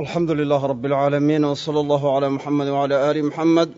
alxamdu lilaah rab alcaalamiin w sala allahu cala muxamedi wcala aali muxamed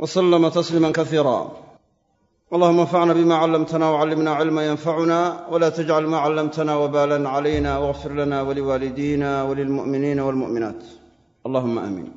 w salama tasliima kasiira allahuma anfacna bima callamtana wcallimna cilma yanfacuna wla tajcal ma callamtana wbalan calayna wاغfir lana waliwaalidina walilmu'miniina walmu'minaat allahuma aamiin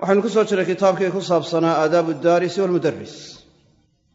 waxaynu ku soo jiray kitaabkii ku saabsanaa aadaabu addaarisi walmudaris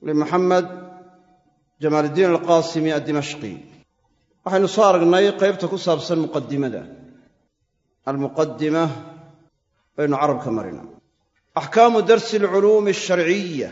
limuxamed jamaaliddiin alqaasimi addimashqi. Waxaynu soo aragnay qaybta ku saabsan muqadimada almuqadima baynu carabka marina axkaamu darsi alculuumi alsharciya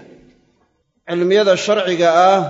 cilmiyada sharciga ah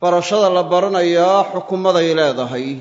barashada la baranayaa xukumaday leedahay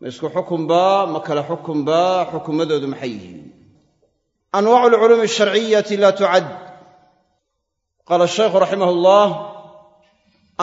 ma isku xukunbaa ma kale xukunbaa xukumadoodu maxay yihiin anwaacu alculuumi alsharciyati laa tucad qaala shaykhu raximah ullah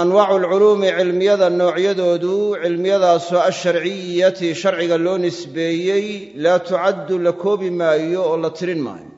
anwaacu alculuumi cilmiyada noocyadoodu cilmiyadaasoo alsharciyati sharciga loo nisbeeyey laa tucaddu la koobi maayo oo la tirin maayo.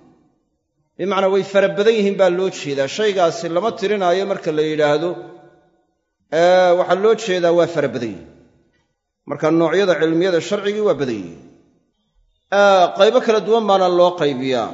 Bimacnaa way fara badan yihiin baa loo jeedaa. Shaygaasi lama tirinaayo marka la yidhaahdo. Waxaa loo jeedaa waa fara badan yihiin marka noocyada cilmiyada sharcigii waa badan yihiin. Qaybo kala duwan baana loo qaybiyaa.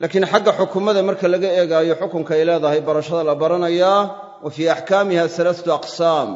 Laakiin xagga xukumada marka laga eegaayo xukunka ay leedahay barashada la baranayaa wa fii axkaamiha alaasatu aqsaam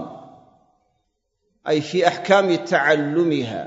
ay fii axkaami tacallumiha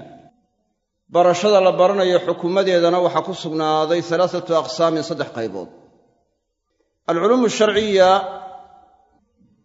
barashada la baranayo xukumadeedana waxaa ku sugnaaday alaasatu aqsaamin saddex qaybood alculuum alsharciya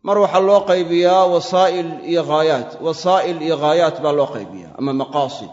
mar waxaa loo qaybiyaa wasaa'il iyo haayaat wasaa'il iyo haayaat baa loo qaybiyaa ama maqaasid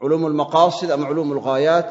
culuum almaqaasid ama culuum alghaayaat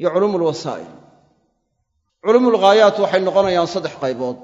iyo culuum alwasaa'il culuum alghaayaat waxay noqonayaan saddex qaybood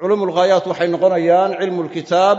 culuum alghaayaat waxay noqonayaan cilmu alkitaab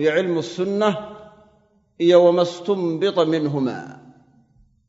iyo cilmu sunna iyo wama stunbita minhuma.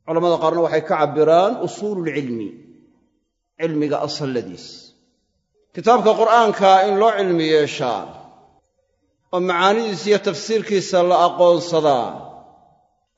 Culamada qaarna waxay ka cabbiraan usuulu lcilmi cilmiga asalladiis. Kitaabka qur'aanka in loo cilmi yeeshaa oo macaanidiisa iyo tafsiirkiisa la aqoonsadaa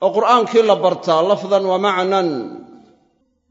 oo qur'aankii la bartaa lafdan wa macnan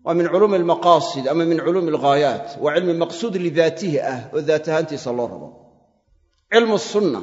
waa min culuumi almaqaasid ama min culuumi alghaayaat waa cilmi maqsuud lidaatihi ah oo daat ahaantiisa loo rabo. Cilmu sunna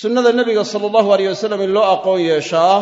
sunnada nebiga sala allahu aleyh wasalam in loo aqoon yeeshaa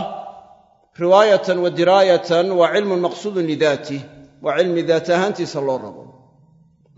riwaayatan wa diraayatan waa cilmun maqsuudun lidaatih waa cilmi daat ahaantiisa loo rabo.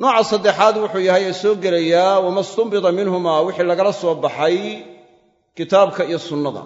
Nooca saddexaad wuxuu yahay ee soo gelayaa wama stunbita minhumaa wixii lagala soo baxay kitaabka iyo sunnada.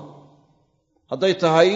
Hadday tahay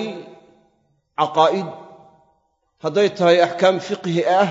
hadday tahay axkaam fiqhi ah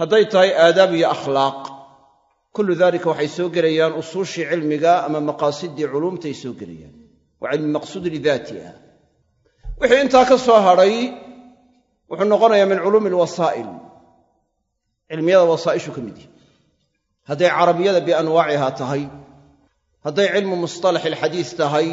hadday tahay aadaab iyo akhlaaq. Kullu dalika waxay soo gelayaan usuushii cilmiga ama maqaasidii culuumtay soo gelayaan. Waa cilmi maqsuud lidaati ah. Wixii intaa ka soo hadhay wuxuu noqonayaa min culuumi alwasaa'il. Cilmiyada wasaa'ishu ka mid yihi hadday carabiyada bianwaaciha tahay hadday cilmu mustalax alxadiis tahay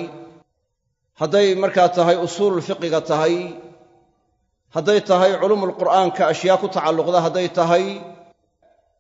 hadday markaa tahay usuululfiqiga tahay hadday tahay culuumulqur'aanka ashyaa ku tacalluqda hadday tahay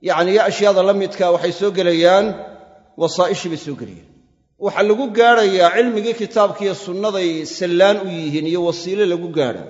yacni yo ashyaada la midka waxay soo gelayaan wasaa'ishii bay soo gelayaan. Waxaa lagu gaadhayaa cilmigii kitaabkiiyo sunnaday sallaan u yihiin iyo wasiile lagu gaadha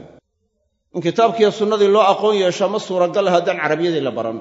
in kitaabkiiyo sunnadii loo aqoon yeeshaa ma suuragal ah haddaan carabiyadii la baran.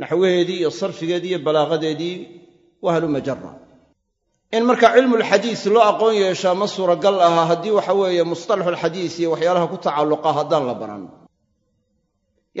Naxwaheedii iyo sarfigeedii iyo balaaqadeedii wahlu majara in marka cilmulxadiis loo aqoon yeeshaa ma suuragal aha haddii waxa weeye mustalaxulxadiis iyo waxyaalaha ku tacalluqa haddaan la baran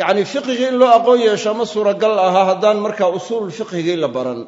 yacnii fiqigii in loo aqoon yeeshaa ma suuragal aha haddaan markaa usuulul fiqhigii la baran.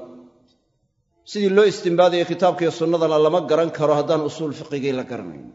Sidii loo istimbaadaya kitaabkiiyo sunnadana lama garan karo haddaan usuul fiqigii la garanayn.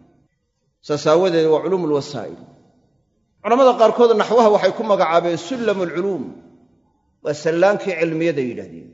Saas waa culuum alwasaa'il culamada qaarkood naxwaha waxay ku magacaabeen sullamu alculuum waa sallaankii cilmiyada yidhahdeen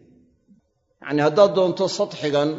yacnii haddaad doonto sadxigan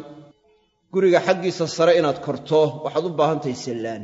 guriga xaggiisa sare inaad korto waxaad u baahan tahay sallaan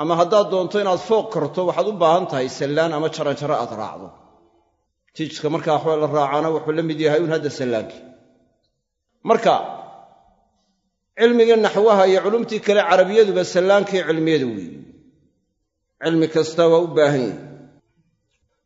ama haddaad doonto inaad fooq korto waxaad u baahan tahay sallaan ama jaranjaro aad raacdo. Tiijka markaa waxba la raacana wuxuu la mid yahay un hadda sallaankii marka cilmigii naxwaha iyo culumtii kale carabiyaduba sallaankii cilmiyada weeye cilmi kasta waa u baahan yahay.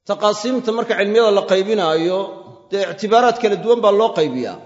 Taqaasiimta marka cilmiyada la qaybinaayo dee ictibaaraad kala duwan baa loo qaybiyaa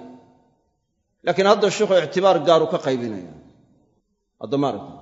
laakiin hadda sheikhu ictibaar gaaru ka qaybinaya. Haddamaaragta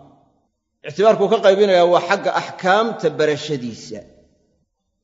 ictibaarkuu ka qaybinayaa waa xagga axkaamta barashadiisa.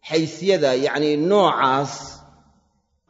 Xaysiyada yacnii noocaas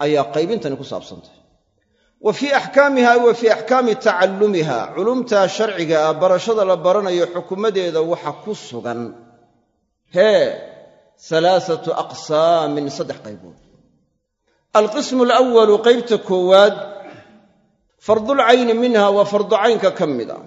ayaa qaybintani ku saabsantahy wa fii axkaamiha wa fii axkaami tacallumiha. Culumtaa sharciga ah barashada la baranayo xukumadeeda waxa ku sugan. Hee alaasatu aqsaamin saddex qaybood. Alqismu alawalu qaybta koowaad fardulcayni minha waa farducaynka ka mid a.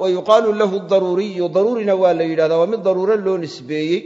Wa yuqaalu lahu daruuriyu daruurina waa la yidhahdaa waa mid daruuro loo nisbeeyey.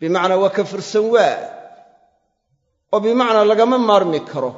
Bimacnaa waa ka fursan waa oo bimacnaa lagama maarmi karo.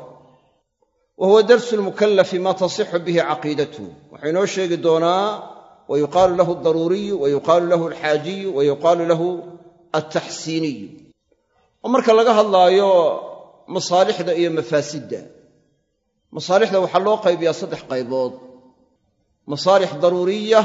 Wa huwa darsu lmukallafi maa tasixu bihi caqiidatuhu wuxuu inoo sheegi doonaa wa yuqaalu lahu daruuriyu wa yuqaalu lahu alxaajiyu wa yuqaalu lahu altaxsiiniyu. Oo marka laga hadlaayo masaalixda iyo mafaasidda masaalixda waxaa loo qaybiyaa saddex qaybood. Masaalix daruuriya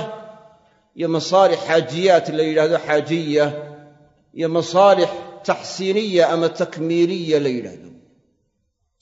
iyo masaalix xaajiyaat la yidhahdo xaajiya iyo masaalix taxsiiniya ama takmiiliya la yidhaahdo.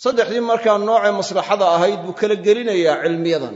Saddexdii markaa noocee maslaxada ahayd buu kala gelinayaa cilmiyadan.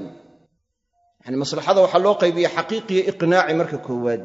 Yacani maslaxada waxaa loo qaybiya xaqiiqiyo iqnaaci marka koowaad.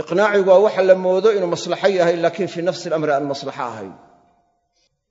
Iqnaacigu waa waxa la moodo inuu maslaxo yahay laakiin fii nafsi alamri aan maslaxo ahayn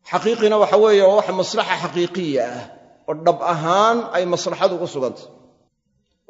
xaqiiqina waxa weeye waa wax maslaxa xaqiiqiya ah oo dhab ahaan ay maslaxadu ugu sugantahy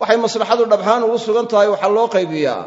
waxay maslaxadu dhab ahaan ugu sugan tahay waxaa loo qaybiyaa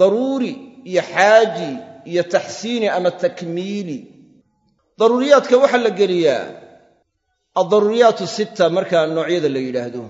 daruuri iyo xaaji iyo taxsiini ama takmiili. Daruuriyaadka waxaa la geliyaa addaruuriyaatu sitta markaa noocyada la yidhaahdo.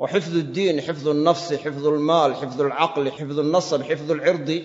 Wa xifdu ddiin xifdu alnafsi xifdu almaal xifdu alcaqli xifdu alnasab xifdu alcirdi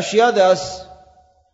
ashyaadaas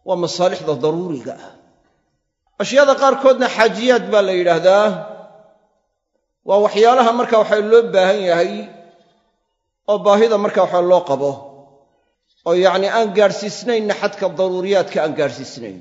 waa masaalixda daruuriga ah. Ashyaada qaarkoodna xaajiyaad baa la yidhaahdaa. Waa waxyaalaha marka waxa loo baahan yahay oo baahida marka waxa loo qabo. Oo yacni aan gaadhsiisnaynna xadka daruuriyaadka aan gaadhsiisnayn.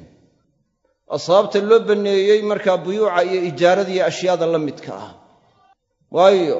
Oo sababta loo banneeyey markaa buyuuca iyo ijaaradiiyo ashyaada la midka ah. Waayo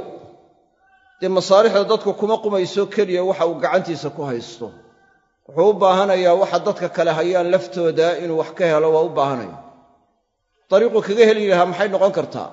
dee masaalixda dadku kuma qumayso keliya waxa uu gacantiisa ku haysto wuxuu u baahanayaa waxa dadka kale hayaan laftooda inuu wax ka helo waa u baahanaya dariiqu kaga heli lahaa maxay noqon kartaa?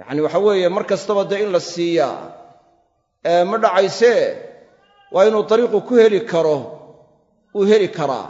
Yacni waxa weeye mar kastaba dee in la siiyaa ma dhacaysee? Waa inuu dariiqu ku heli karo uu heli karaa.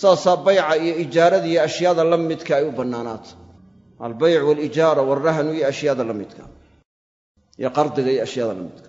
Saasaa bayca iyo ijaarada iyo ashyaada la midka ay u bannaanaata albayc waalijaara waalrahnu iyo ashyaada la midka. Iyo qardiga iyo ashyaada la midka.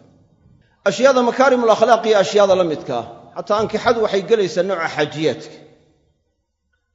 Ashyaada makaarim iyo ashyaada la midka xataa ankixadu waxay gelaysaa nooca xaajiyaadka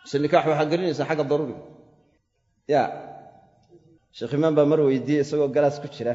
mise nikaax waxaa gelinaysaa xagga daruuriga ya sheekh imaan baa mar weydiiyey isagoo galaas ku jira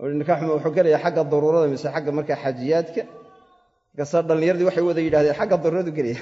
uhi nikaaxuma wuxuu gelayaa xagga daruurada mise xagga markaa xaajiyaadka markaasaa dhallinyaradii waxay wada yidhahdeen xagga daruuradu gelaya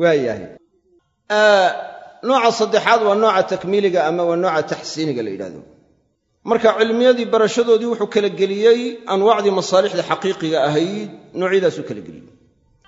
waayahay nooca saddexaad waa nooca takmiiliga ama waa nooca taxsiiniga la yidhahdo marka cilmiyadii barashadoodii wuxuu kala geliyey anwaacdii masaalixda xaqiiqiga ahayd noocyadaasuu kala geliyey.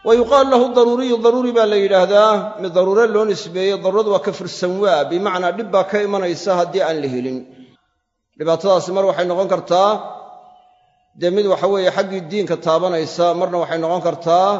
Wa yuqaalu lahu daruuriyu daruuri baa la yidhaahdaa mid daruure loo nisbeeyey daruuradu waa ka fursan waa bimacnaa dhib baa ka imanaysa haddii aan la helin. Dhibaatadaasi mar waxay noqon kartaa dee mid waxa weeye xaggii diinka taabanaysa marna waxay noqon kartaa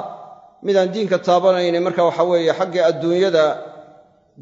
midaan diinka taabanaynin marka waxa weeye xaggii adduunyada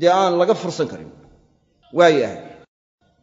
dee aan laga fursan karin. Waayahay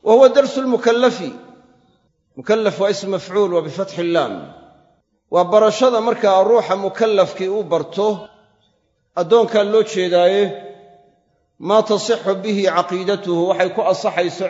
wa huwa darsu lmukallafi mukallaf waa ismu mafcuul waa bifatxi illaam waa barashada markaa ruuxa mukallafkii uu barto addoonkaa loo jeedaaye maa tasixu bihi caqiidatuhu waxay ku asaxayso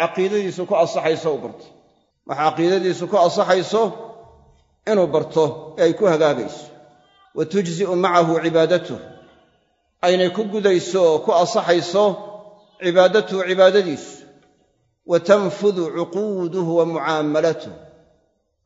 caqiidadiisu ku asaxayso u barto. waxa caqiidadiisu ku asaxayso inuu barto ee ay ku hagaagayso. wa tujzi'u macahu cibaadatuh aynay ku gudayso oo ku asaxayso cibaadatuhu cibaadadiisu wa tanfudu cuquuduhu wa mucaamalatuh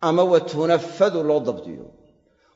ama wa tunafadu loo dabdiyo.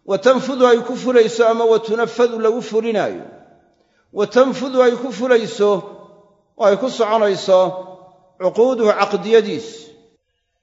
Wa tanfudu ay ku fulayso ama wa tunafadu lagu fulinaayo. Wa tanfudu ay ku fulayso oo ay ku soconayso cuquuduhu caqdiyadiis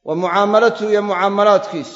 wa mucaamalatuhu iyo mucaamalaadkiis.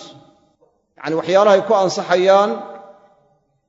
Yacani waxyaalahay ku ansaxayaan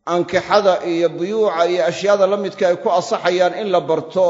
ankixada iyo buyuuca iyo ashyaada la midka ay ku ansaxayaan in la barto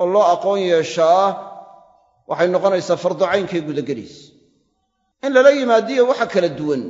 oo loo aqoon yeeshaa waxay noqonaysaa fardu caynkay in lala yimaadiyo waxa kala duwan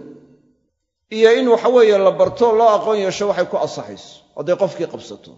iyo in waxaweeye la barto loo aqoon yeesho waxay ku ansaxayso. Hadday qofkii qabsato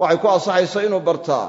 waxay ku ansaxayso inuu bartaa.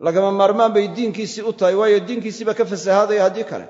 Lagama maarmaan bay diinkiisii u tahay waayo diinkiisiiba ka fasahaadaya haddii kale.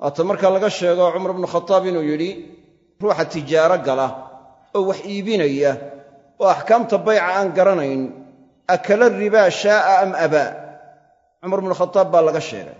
Waata marka laga sheego cumar bnu khataab inuu yidhi ruuxa tijaaro gala oo wax iibinaya oo axkaamta bayca aan garanayn akala ribaa shaa'a am abaa cumar bnu khataab baa laga sheegay.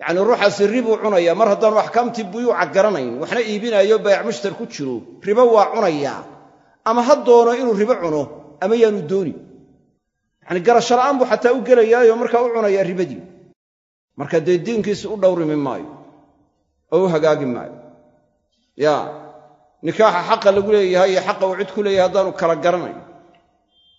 Yacnii ruuxaasi ribuu cunaya. Mar haddaanu axkaamtii buyuuca garanayn waxna iibinaayo bayc mushtar ku jiro. Ribo waa cunayaa ama ha doono inuu ribo cuno ama yaanu dooni. Yacni garasho la'aan buu xataa u gelayaayo markaa u cunayaa ribadii. Marka dee diinkiisi u dhowrimi maayo oo u hagaagi maayo. Yaa nikaaxa xaqa lagu leeyahay iyo xaqa uu cid ku leeyahay haddaanu kala garanayn.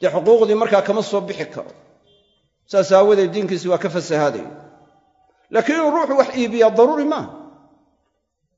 Dee xuquuqdii markaa kama soo bixi karo saas aawadeed diinkiisi waa ka fasahaadaya laakiin inuu ruuxu wax iibiyaa daruuri maaha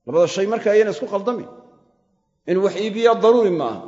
labada shay marka ayayna isku qaldamin inuu wax iibiyaa daruuri maaha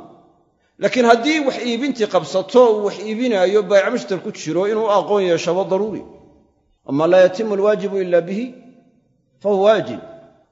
laakiin haddii wax iibintii qabsato uu wax iibinaayo mushtar ku jiro inuu aqoon yeeshaba daruuri. Ama laa yatimu alwaajibu ila bihi fahuwa waajib.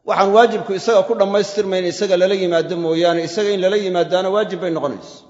Waxaan waajibku isaga ku dhammaystirmayn isaga lala yimaado mooyaane isaga in lala yimaadaana waajib bay noqonaysa.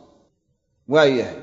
Waayahay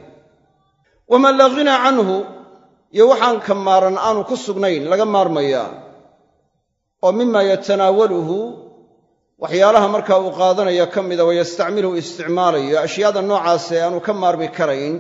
waman laa ghinaa canhu iyo waxaan ka maaran aanu ku sugnayn laga maarmayaa oo mima yatanaawaluhu waxyaalaha markaa uu qaadanaya ka mida wayastacmiluhu isticmaalayo ashyaada noocaasee aanu ka maarmi karayn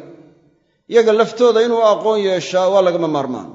iyaga laftooda inuu aqoon yeeshaa waa lagama maarmaan.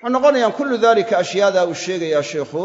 Waxay noqonayaan kullu daalika ashyaada uu sheegayaa sheikhu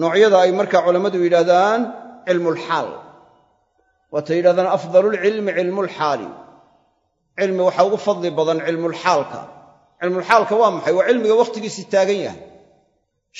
noocyada ay markaa culammadu yidhaahdaan cilmulxaal waatay yidhahdaan afdalulcilmi cilmulxaali cilmi waxaa ugu fadli badan cilmulxaalka cilmulxaalka waa maxay? Waa cilmiga wakhtigiisii taagan yahay.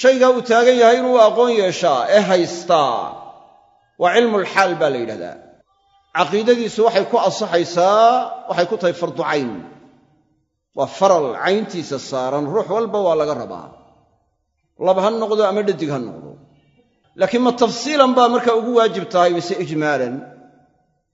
Shaygaa uu taagan yahay inuu aqoon yeeshaa ee haystaa. Waa cilmulxaal baa la yidhahdaa. Caqiidadiisu waxay ku ansaxaysaa waxay ku tahay fardu cayn. Waa faral cayntiisa saaran ruux walba waa laga rabaa. Lab ha noqdo ama dhadig ha noqdo. Laakiin ma tafsiilan baa markaa ugu waajib tahay mise ijmaalan?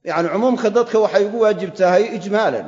Yacni cumuumka dadka waxay ugu waajib tahay ijmaalan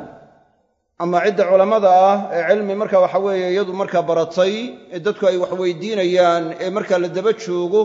ama cidda culammada ah ee cilmi marka waxa weeye iyadu markaa baratay ee dadku ay wax weydiinayaan ee markaa la daba joogo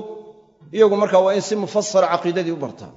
iyagu markaa waa in si mufasala caqiidadii u bartaan.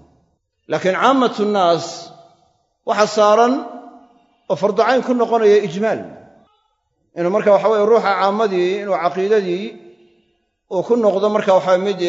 Laakiin caamatu nnaas waxa saaran oo farducayn ku noqonaya ijmaal. Inuu marka waxa weye ruuxa caammadii inuu caqiidadii uu ku noqdo marka waxaa mid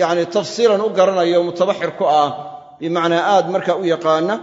yacni tafsiilan u garanayo mutabaxir ku ah bimacnaa aad marka u yaqaana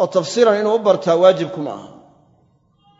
oo tafsiilan inuu u bartaa waajibkuma aha.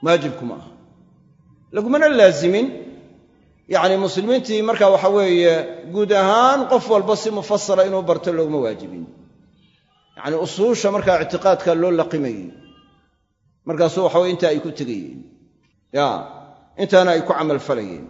Waajibkuma aha. Lagumana laazimin. Yacni muslimiintii marka waxa weeye guud ahaan qof walba si mufasala inuu barto looguma waajibin. Yacni usuusha markaa ictiqaadka loo laqimayey. Markaasuu waxaweye intaa ay ku tegayeen. Ya intaana ay ku camalfalayeen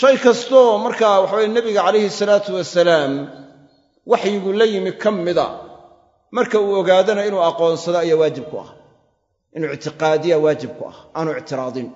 shay kastoo markaa waxaweye nebiga calayhi salaatu wasalaam waxyigu la yimi ka mida marka uu ogaadana inuu aqoonsado ayaa waajib ku ah. Inuu ictiqaadiya waajib ku ah. Aanu ictiraadin.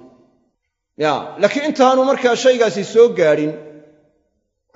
Ya laakiin intaanu markaa shaygaasi soo gaadhin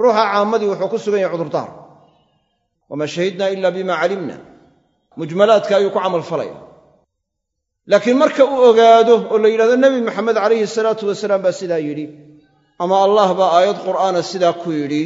ruuxa caammadii wuxuu ku sugan yahay cudurdaar. Wamaa shahidnaa ila bima calimna. Mujmalaadka ayuu ku camalfalaya laakiin marka uu ogaado oo la yidhahdo nebi maxamed calayhi salaatu wasalaam baa sidaa yidhi ama allah baa aayad qur'aana sidaa ku yidhi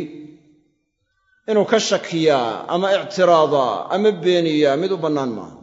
inuu ka shakiyaa ama ictiraadaa ama beeniyaa mid u bannaan maaha.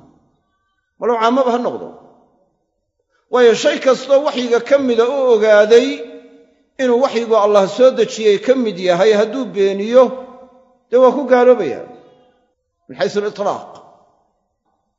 Walow caamaba ha noqdo. Waayo shay kastoo waxyiga ka mida u ogaaday inuu waxyigu allah soo dejiyey ka mid yahay hadduu beeniyo dee waa ku gaaloobaya min xaysu alitlaaq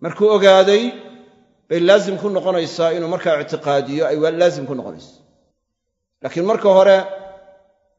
markuu ogaaday bay laazim ku noqonaysaa inuu markaa ictiqaadiyo ay laazim ku noqonaysa. Laakiin marka hore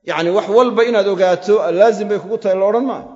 yacni wax walba inaad ogaato laazim bay kugu tahay la odhan maayo.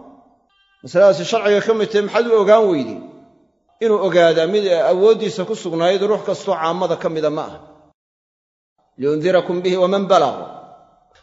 Masaladaasi sharciga ka mid tahay maxaad u ogaan weydi? Inuu ogaadaa mid awooddiisa ku sugnayd ruux kastoo caammada ka mida ma aha. Liyundirakum bihi waman balaq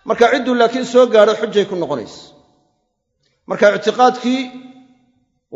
marka cidduu laakiin soo gaadho xujay ku noqonaysa. Marka ictiqaadkii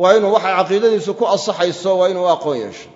waa inuu waxay caqiidadiisu ku ansaxayso waa inuu aqoon yeesho.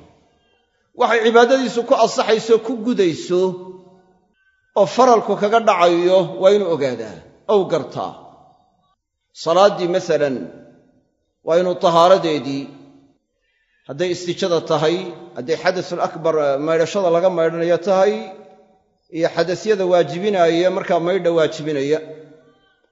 Waxay cibaadadiisu ku ansaxayso ku gudayso oo faralku kaga dhacayo waa inuu ogaadaa ou gartaa salaaddii masalan waa inuu tahaaradeedii hadday istijada tahay hadday xadasul akbar maydhashada laga maydhanayo tahay iyo xadasyada waajibinaaya markaa maydha waajibinaya.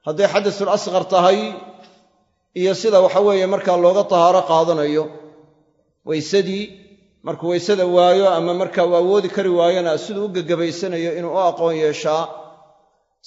Hadday xadasul asqar tahay iyo sida waxa weeye markaa looga tahaaro qaadanayo waysadii markuu waysada waayo ama markaa uu awoodi kari waayona siduu u gegabaysanayo inuu u aqoon yeeshaa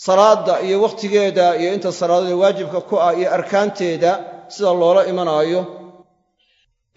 salaadda iyo wakhtigeeda iyo inta salaadada waajibka ku ah iyo arkaanteeda sida loola imanaayo.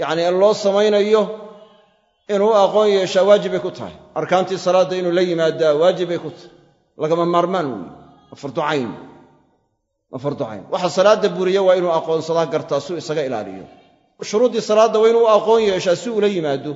Yacni ee loo samaynayo inuu u aqoon yeeshaa waajib bay ku tahay. Arkaantii salaadda inuu la yimaadaa waajib bay ku tahay. Lagama maarmaan weeye. Waa farducayn waa farducayn waxa salaadda buriya waa inuu aqoonsadaa gartaa suu isaga ilaaliyo. Shuruuddii salaadda waa inuu u aqoon yeeshaa si ula yimaado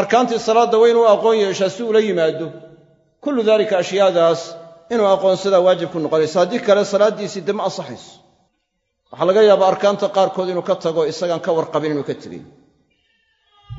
arkaantii salaadda waa inuu aqoon yeeshaa si ula yimaado kullu daalika ashyaadaas inuu aqoonsadaa waajib ku noqonaysa haddii kale salaaddiisii de ma ansaxayso. Waxaa laga yaabaa arkaanta qaarkood inuu ka tago isagaan ka warqabin inuu ka tegey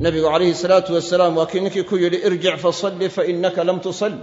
nabigu calayhi salaatu wasalaam waa kii ninkii ku yidhi irjic fasalli fa innaka lam tusalli.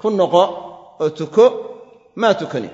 Ku noqo oo tuko maa tukani.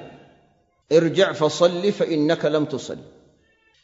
Irjic fasalli fa innaka lam tusalli.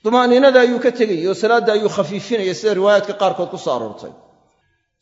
Dumaaniinada ayuu ka tegayey oo salaadda ayuu khafiifinayay sida riwaayaadka qaarkood ku soo aroortay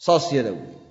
saas yada weeye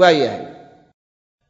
waa yahay.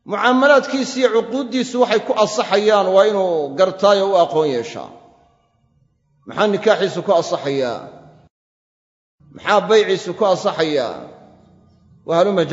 Mucaamalaadkiisi iyo cuquuddiisu waxay ku asaxayaan waa inuu gartaayo u aqoon yeeshaa. Maxaa nikaaxiisu ku asaxayaa maxaa bayciisu ku asaxayaa waa haluma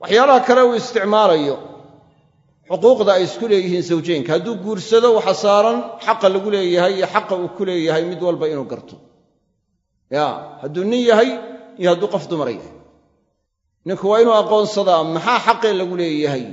waxyaalaha kale uu isticmaalayo xuquuqda ay isku leeyihiin sawjeynka hadduu guursado waxa saaran xaqa lagu leeyahay iyo xaqa uu ku leeyahay mid walba inuu garto. Ya hadduu nin yahay iyo hadduu qof dumar yahay ninku waa inuu aqoonsadaa maxaa xaqee lagu leeyahay?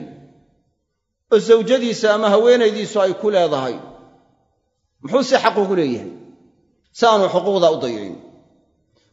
Oo sawjadiisa ama haweenaydiisu ay ku leedahay. Muxuu si xaq ugu leeyahay? Si aanu xuquuqda u dayicin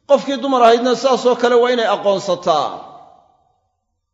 qofkii dumar ahaydna saasoo kale waa inay aqoonsataa.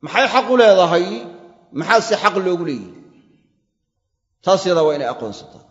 Maxay xaq u leedahay? Maxaa si xaq loogu leeyahay? Taas yadaa waa inay aqoonsataa.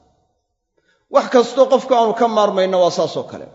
Wax kastoo qofku aanu ka maarmayna waa saasoo kale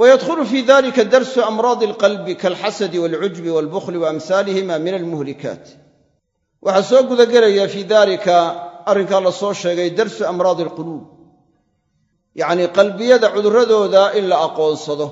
wydkhulu fi dalika darsu amraadi alqalbi kaalxasadi walcujbi walbukhli wa amhaalihima min almuhlikaat waxaa soo gudagelaya fii dalika arrinkaa la soo sheegay darsu amraadi alquluub yacnii qalbiyada cudurradooda in la aqoonsado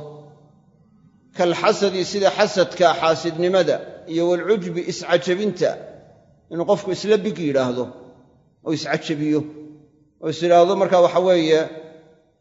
kaalxasadi sida xasadka xaasidnimada iyo walcujbi iscajabinta inuu qofku isla big yidhaahdo oo iscajabiyo oo is yidhaahdo markaa waxa weeye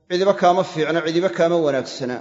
cidiba kaama fiicna cidiba kaama wanaagsana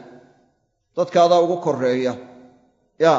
dadka adaa ugu koreeya ya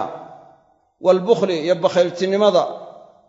waalbukhli iyo bakhayltinimada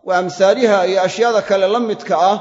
wa amhaaliha iyo ashyaada kale la midka ah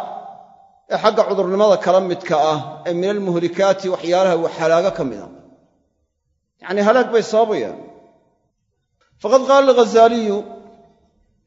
ee xagga cudurnimada kala midka ah ee min almuhlikaati waxyaalaha halaaga ka mida. Yacnii halaag bay sababayaan faqad qaala alghazaaliyu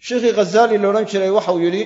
sheikhii ghazaali laodhan jiray waxau yidhi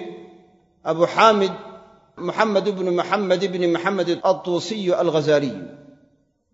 abu xaamid muxamed ibnu maxamed ibni maxamed adduusiyu alghazaaliyu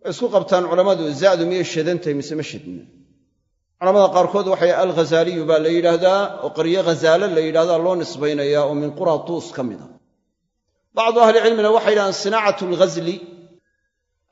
way isku qabtaan culammadu zaadu miyay shadantahay mise ma shadna culamada qaarkood waxay alghazaaliyu baa la yidhaahdaa oo qaryo ghazaale la yidhahdaa loo nisbaynayaa oo min qura tuus ka mida. Bacdu ahlicilmina waxay yidhahdaan sinaacatu alghazli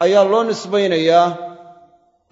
ayaa loo nisbaynayaa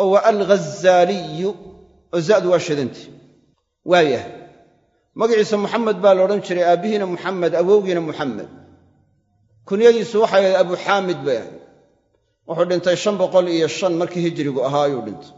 oo waa alghazaaliyu oo za'du waa shadantay waayah magaciisa muxamed baa la odhan jiray aabbihiina muxamed awowgiina muxamed kunyadiisu waxay ahayd abu xaamid bay ahayd wuxuu dhintay shan boqol iyo shan markii hijirigu ahaa ayuu dhintay.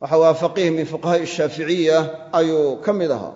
Waxa waa faqiih min fuqahaa'i shaaficiya ayuu ka mid ahaa.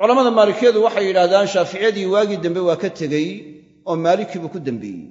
Culammada maalikiyadu waxay yidhahdaan shaaficiyadii waagii dambe waa ka tegey oo maalikii buu ku dembeeyey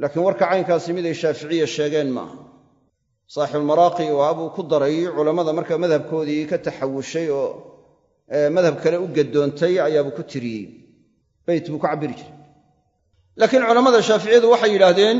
laakiin warka caynkaasi miday shaaficiya sheegeen maaha saaxibulmaraaqi waa buu ku daray culammada marka madhabkoodii ka taxawushay oo madhab kale u gadoontay ayaabuu ku tiriyey. Beyt buu ku cabbiri jiray. Laakiin culammada shaaficiyadu waxay yidhaahdeen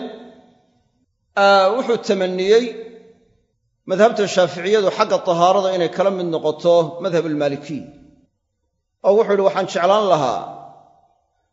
wuxuu tamaniyey madhabta shaaficiyadu xagga tahaarada inay kala mid noqoto madhab almaalikiy oo wuxuu yidhi waxaan jeclaan lahaa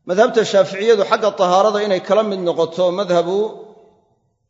madhabta shaaficiyadu xagga tahaarada inay kala mid noqoto madhabu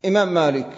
imaam maalik.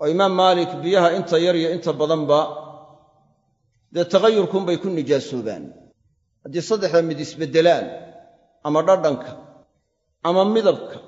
Oo imaam maalik biyaha inta yar iyo inta badanba dee taghayurkunbay ku nijaasoobaan haddii saddexda mid isbeddelaan ama dhadhanka ama midabka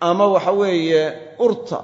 ama waxa weeye urta.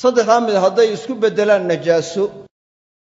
Saddexdaa mid hadday isku beddelaan najaaso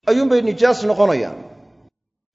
ayuunbay nijaas noqonayaan.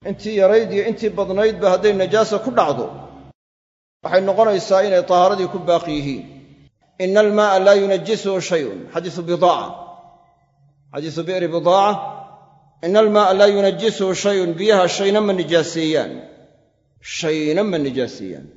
Intii yarayd iyo intii badnaydba hadday najaasa ku dhacdo waxay noqonaysaa inay tahaaradii ku baaqi yihiin. Ina almaaa laa yunajisuhu shayun. Xadiisu bidaaca xadiisu bi'ri bidaaca ina almaaa laa yunajisuhu shayun. Biyaha shayna ma nijaaseeyaan. Shayna ma nijaaseeyaan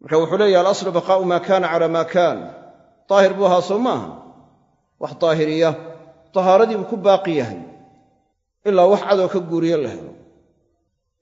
marka wuxuu leeyahy alaslu baqaa'u maa kaana calaa maa kaan daahir buu ahaa soo maaha wax daahiriya tahaaradii buu ku baaqi yahay ilaa wax cadoo ka guuriye la helo.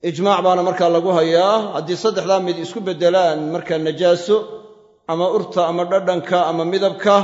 Ijmaac baana markaa lagu hayaa haddii saddexdaa mid isku beddelaan markaa najaaso ama urta ama dhadhanka ama midabka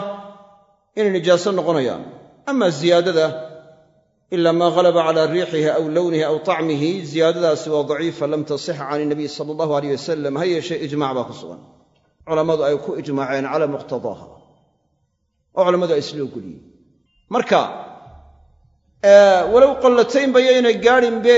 inay nijaaso noqonayaan. Ama ziyaadada ilaa maa halaba calaa riixihi aw lownihi aw tacmihi ziyaadadaasi waa daciifa lam tasix can inabiy sala allahu aleyh wasalam ha yeeshee ijmac baa ku sugan culammadu ay ku ijmaaceen calaa muqtadaaha oo culammadu ay isla ogoliyeen marka walow qollataynba yaynay gaadhinbe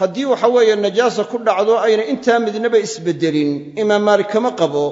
haddii waxa weeye najaasa ku dhacdo ayna intaa midnaba isbeddelin imaam maalik kama qabo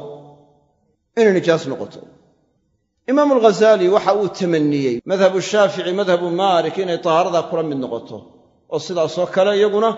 inay nijaas noqoto imaamu alghazaali waxa uu tamaniyey madhabu shaafici madhabu maalik inay tahaaradaa kula mid noqoto. Oo sidaasoo kale iyaguna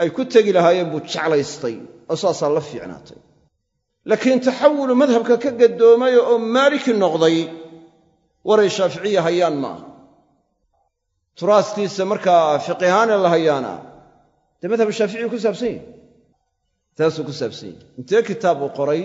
ay ku tegi lahaayeen buu jeclaystay oo saasaa la fiicnaatay. Laakiin taxawulu madhabka ka gadoomay oo maaliki noqday waray shaaficiya hayaan maaha turaastiisa markaa fiqihaane la hayaana. Dee madhabu shaaficiyu ku saabsan yahi taasuu ku saabsan yahi intee kitaab uu qoray?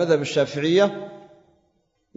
Madhab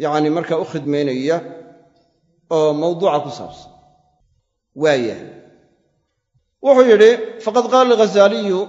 yacni markaa u khidmaynaya oo mawduuca ku saabsan. Waayah wuxuu yidhi faqad qaala alghazaaliyu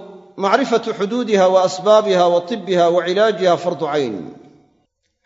macrifatu xuduudiha wa asbaabiha wa tibiha wa cilaajiha fardu cayn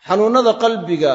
xanuunnada qalbiga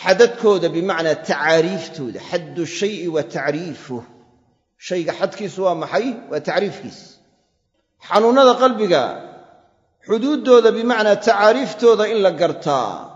xadadkooda bimacnaa tacaariiftooda xaddu shayi wa tacriifuh shayga xadkiisu waa maxay? Waa tacriifkiis. Xanuunnada qalbiga xuduuddooda bimacnaa tacaariiftooda in la gartaa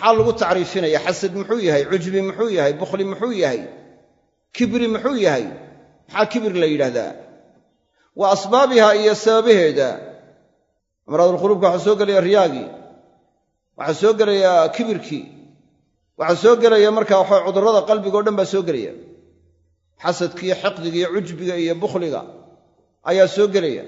maxaa lagu tacriifinaya? Xasad muxuu yahay? Cujbi muxuu yahay? Bukhli muxuu yahay? Kibri muxuu yahay? Maxaa kibir la yidhaahdaa? Wa asbaabiha iyo sababaheeda amraadulquluubka waxaa soo gelaya riyaagii waxaa soo gelaya kibirkii waxaa soo gelaya markaa waxa cudurrada qalbiga o dhan baa soo gelaya. Xasadkiiyo xiqdiga iyo cujbiga iyo bukhliga ayaa soo gelaya.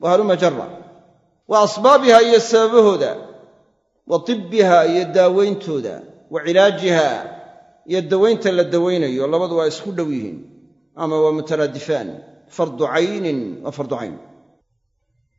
Wa haluma jara wa asbaabiha iyo sababahooda wa tibbiha iyo daawayntooda wa cilaajiha iyo dawaynta la dawaynayo labadu waa isku dhow yihiin ama waa mutaraadifaan fardu caynin waa fardu cayn.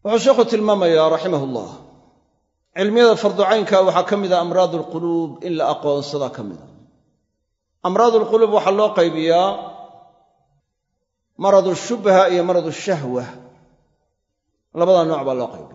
Wuxuu sheekhu tilmaamayaa raximah ullah cilmiyada fardu caynka waxaa ka mida amraad alquluub in la aqoonsadaa ka mida amraad alquluub waxaa loo qaybiyaa maradu shubha iyo maradu shahwa. Labada nooc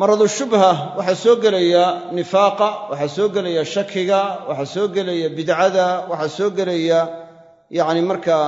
maradu shubha waxaa soo gelaya nifaaqa waxaa soo gelaya shakiga waxaa soo gelaya bidcada waxaa soo gelaya yacni markaa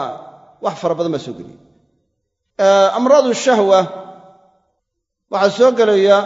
wax fara badan baa soo gelaya amraadu shahwa waxaa soo gelaya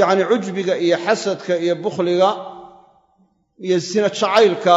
yacni cujbiga iyo xasadka iyo bukhliga iyo sina jacaylka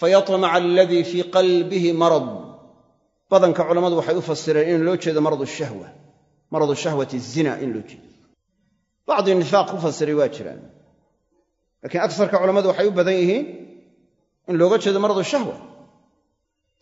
fayatmaca aladii fii qalbihi marad. Badanka culammadu waxay u fasireen in loo jeedo maradu shahwa maradu shahwati zina in loo jeedo bacdii nifaaq ku fasiray waa jiraan laakiin agsarka culammadu waxay u badan yihiin in looga jeedo maradu shahwa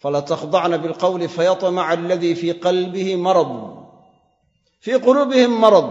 fala takhdacna bilqawli fayatmaca aladii fii qalbihi marad fii quluubihim marad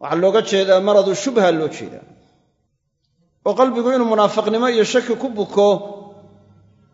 waxaa looga jeedaa maradu shubha loo jeedaa oo qalbigu inuu munaafiqnimo iyo shaki ku buko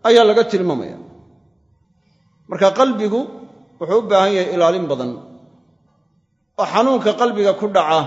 ayaa laga tilmaamaya marka qalbigu wuxuu u baahan yahay ilaalin badan oo xanuunka qalbiga ku dhaca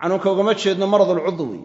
xanuunka ugama jeedno maradulcudwi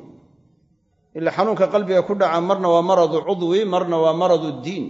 ila xanuunka qalbiga ku dhaca marna waa maradu cudwi marna waa maradu diin.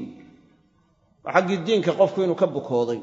Waa xaggii diinka qofku inuu ka bukooday.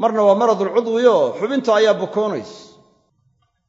Marna waa maradulcudwi oo xubinta ayaa bukoonays.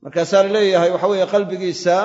Markaasaa la leeyahay waxa weeye qalbigiisa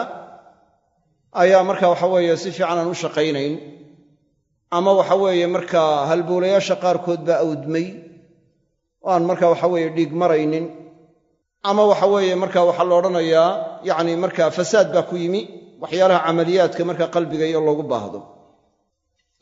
ayaa marka waxa weeye si fiican aan u shaqaynayn. Ama waxa weeye markaa halbowlayaasha qaarkood baa awdmay oo aan marka waxa weeye dhiig maraynin. Ama waxa weeye marka waxaa la odhanayaa yacni marka fasaad baa ku yimi waxyaalaha camaliyaadka marka qalbiga iyo loogu baahdo.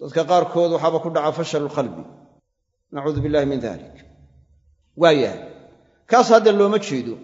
Dadka qaarkood waxaaba ku dhaca fashalulqalbi nacuudu billahi min dalik waayahay kaas hadda looma jeedo.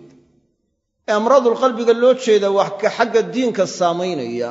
Ee amraadulqalbiga loo jeeda wax ka xagga diinka saamaynaya.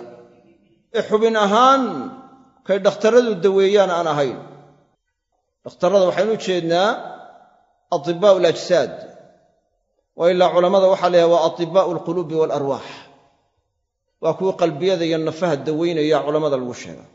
Ee xubin ahaan kay dhakhtarradu daweeyaan aan ahayn. Dhakhtarrada waxaynu u jeednaa atibaa'u alajsaad wa ilaa culammada waxaa layahay waa atibaa'u alquluubi waalarwaax waa kuwii qalbiyada iyo nafaha daweynaya culammada lagu sheega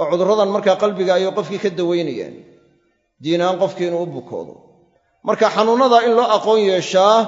oo cudurradan markaa qalbiga ayay qofkii ka daweynayaan diin ahaan qofkii inuu u bukoodo marka xanuunnada in loo aqoon yeeshaa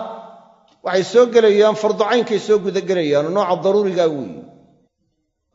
waxay soo gelayaan farducaynkay soo gudagelayaan oo nooca daruurigaa weeye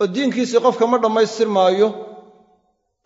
oo diinkiisii qofka ma dhammaystir maayo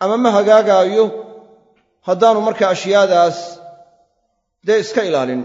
ama ma hagaagaayo haddaanu marka ashyaadaas dee iska ilaalin.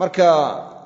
Marka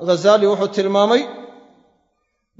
ghazaali wuxuu tilmaamay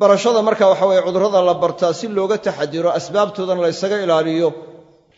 barashada marka waxa weye cudurrada la bartaa si looga taxadiro asbaabtoodana la ysaga ilaaliyo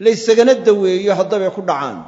laysagana daweeyo haddabay ku dhacaan.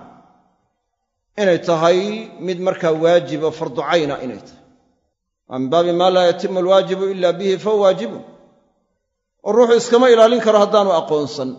Inay tahay mid markaa waajibo fardu cayna inay tahay. Waa min baabi maa laa yatimu alwaajibu ila bihi fahuwa waajibun. Oo ruuxu iskama ilaalin karo haddaanu aqoonsan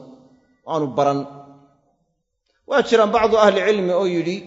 aanu baran. Waa jiraan bacdu ahli cilmi oo yidhi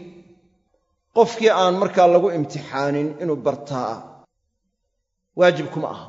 qofkii aan markaa lagu imtixaanin inuu bartaa waajib kuma aha.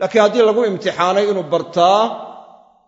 Laakiin haddii lagu imtixaanay inuu bartaa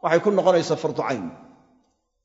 waxay ku noqonaysaa fardu cayn.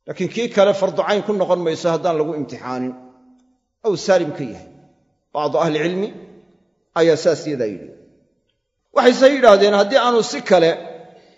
Laakiin kii kale fardu cayn ku noqon mayso haddaan lagu imtixaanin. Ou saalim ka yahay. Bacdu ahlicilmi ayaa saas yadaa yidhi. Waxayse yidhaahdeen haddii aanu si kale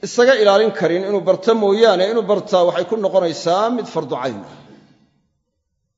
isaga ilaalin karin inuu barta mooyaane inuu bartaa waxay ku noqonaysaa mid fardu cayn ah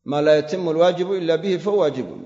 maa laa yatimu alwaajibu ila bihi fahuwa waajibun.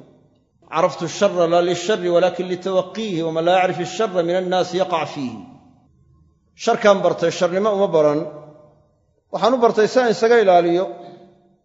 Caraftu ashara laa lilshari walakin litawaqiihi waman laa yacrif ishara min annaasi yaqac fiihi. Sharkaan bartay sharnimo uma baran. Waxaan u bartay si aan isaga ilaaliyo.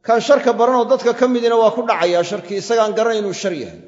Kaan sharka baranoo dadka ka midina waa ku dhacayaa sharkii isagaan garanay inuu shar yahay.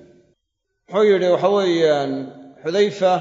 Muxuu yidhi waxa weeyaan xudayfa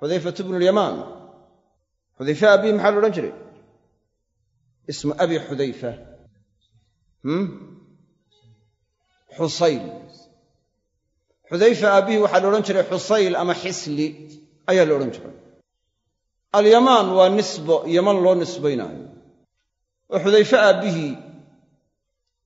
xudayfatu bnu lyamaan xudayfa abihi maxaa la odhan jiray? Ismu abi xudayfa xusayl xudayfa aabbihi waxaa la odhan jiray xusayl ama xisli ayaa la odhan jiray. Alyamaan waa nisbo yaman loo nisbaynaayo. Oo xudayfe aabbihii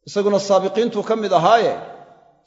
isaguna saabiqiintuu ka mid ahaaye?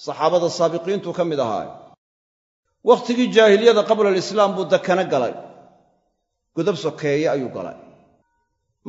Saxaabada saabiqiintuu ka mid ahaaye. Wakhtigii jaahiliyada qabla alislaam buu dakana galay. Godab sokeeye ayuu galay.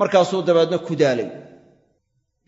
Markaasuu dabeedna kudaalay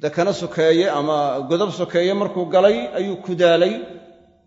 dakana sokeeye ama godab sokeeye markuu galay ayuu kudaalay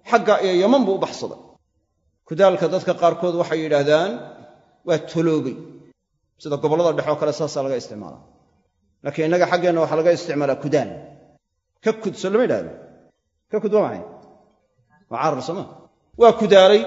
xagga iyo yaman buu u baxsaday. Kudaalka dadka qaarkood waxay yidhaahdaan waa toloobay sida gobollada dhexe oo kale saasaa laga isticmaalaa laakiin innaga xaggeenna waxaa laga isticmaalaa kudaal ka kud soo lama yidhahdo ka kud waa maxay waa sooma waa kudaalay.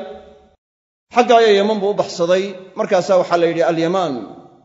Xagga ayaa yaman buu u baxsaday. Markaasaa waxaa la yidhi alyamaan.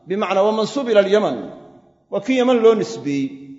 Bimacnaa waa mansuub ila alyaman waa kii yaman loo nisbeeyey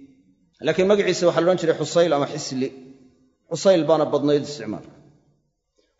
laakiin magaciisa waxaa la odhan jiray xusayl ama xisli. Xusayl baana badnayd isticmaalka.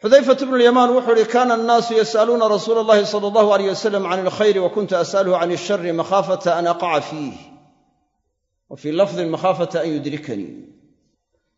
Xudayfat bnu lyamaan wuxuu ihi kaana annaasu yas'aluuna rasuula allahi sala allahu aleyh wasalam can alkhayri wa kuntu as'aluhu can ishari makhaafata an aqaca fiih wa fii lafdin makhaafata an yudrikanii.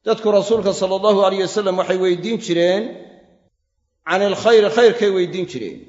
Dadku rasuulka sala allahu aleyh wasalam waxay weydiin jireen can alkhayri khayrkay weydiin jireen.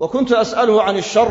Wa kuntu as'aluhu can ishar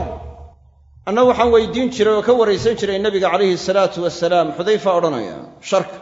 anna waxaan weydiin jiray oo ka waraysan jiray nebiga calayhi salaatu wasalaam xudayfa odhanaya sharka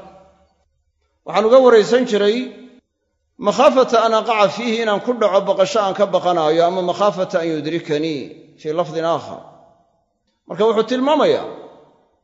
waxaan uga waraysan jiray makhaafata an aqaca fiihi inaan ku dhaco baqasho aan ka baqanaayo ama makhaafata an yudrikanii fii lafdin aakhar. Marka wuxuu tilmaamayaa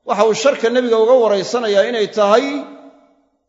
waxa uu sharka nebiga uga waraysanayaa inay tahay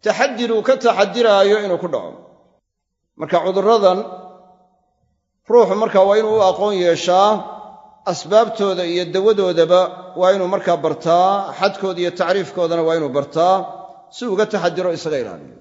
taxadiruu ka taxadiraayo inuu ku dhaco. Marka cudurradan ruuxu marka waa inuu u aqoon yeeshaa asbaabtooda iyo dawadoodaba waa inuu markaa bartaa xadkooda iyo tacriifkoodana waa inuu bartaa si uga taxadiro isaga ilaaliyo.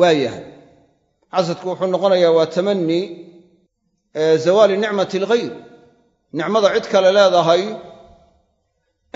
Waayahay xasadku wuxuu noqonayaa waa tamani zawaali nicmati alghayr. Nicmada cid kale leedahay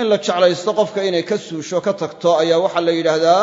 in la jeclaysto qofka inay ka suusho ka tagto ayaa waxaa la yidhaahdaa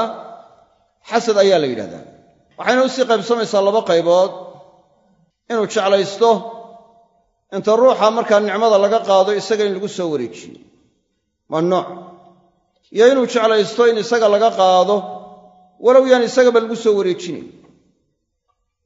xasad ayaa la yidhahdaa waxayna u sii qaybsamaysaa laba qaybood. Inuu jeclaysto inta ruuxa markaa nicmada laga qaado isaga in lagu soo wareejiyo. Waa nooc. Iyo inuu jeclaysto in isaga laga qaado walow yaan isagaba lagu soo wareejinayn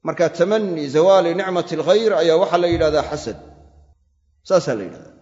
marka tamani zawaali nicmati alkhayr ayaa waxaa la yidhahdaa xasad. Saasaa la yidhahdaa.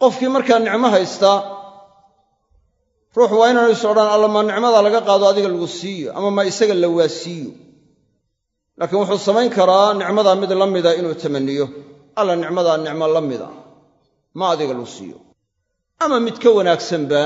Qofkii markaa nicmo haysta ruux waa inaanu is odhan alla ma nicmada laga qaado adiga lagu siiyo ama ma isaga la waasiiyo laakiin wuxuu samayn karaa nicmadaa mid la mida inuu tamaniyo alla nicmadaa nicmo la mida ma adiga lagu siiyo. Ama mid ka wanaagsanba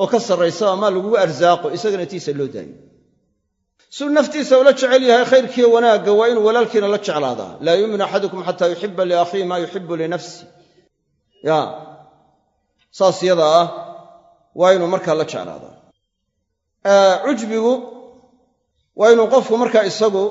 oo ka sarraysaba maa lagugu arsaaqo isagana tiisa loo daayo. Siduu naftiisa ula jecel yahay khayrkiiyo wanaagga waa inuu walaalkiina la jeclaadaa laa yuuminu axadukum xataa yuxiba liakhiihi maa yuxibu linafsi ya saas yada ah waa inuu markaa la jeclaadaa cujbigu waa inuu qofku markaa isagu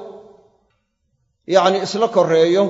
yacni isla koreeyo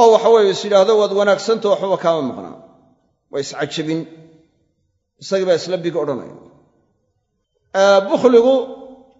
oo waxaweye is yidhaahdo waad wanaagsanta waxbaba kaama maqnaa. Waa iscajabin isagii baa isla big odhanaya. Bukhligu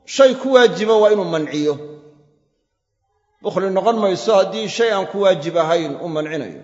shay ku waajiba waa inuu manciyo. Bukhli noqon mayso haddii shay aan ku waajib ahayn u mancinayo.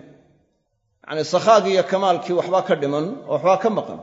Yacnii sakhaagii iyo kamaalkii waxbaa ka dhiman oo waxbaa ka maqan.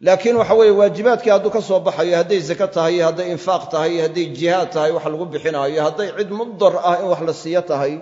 Laakiin waxa weeye waajibaadkii hadduu ka soo baxayo hadday zake tahay iyo hadday infaaq tahay iyo hadday jihaad tahay wax lagu bixinaayo hadday cid mudar ah in wax la siiyo tahay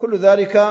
kullu daalika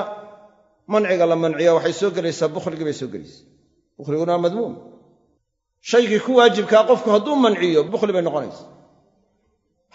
manciga la manciya waxay soo gelaysaa bukhligii bay soo gelaysaa. Bukhliguna waa madmuum. Shaygii ku waajibkaa qofku hadduu manciyo bukhli bay noqonaysa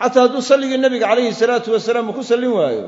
xataa hadduu salligii nebiga calayhi salaatu wasalaam uu ku sallin waayo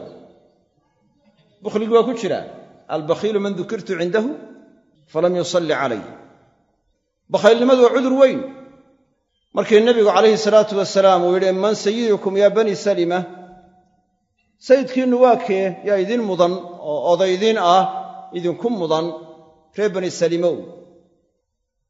bukhligii waa ku jiraa. Albakhiilu man dukirtu cindahu falam yusalli calay. Bakhaylnimadu waa cudur weyn. Markii nebigu calayhi salaatu wasalaam uu yidhi man sayidukum yaa bani salima sayidkiinnu waa kee yaa idin mudan oo odaydiin ah idinku mudan reer bani salimow.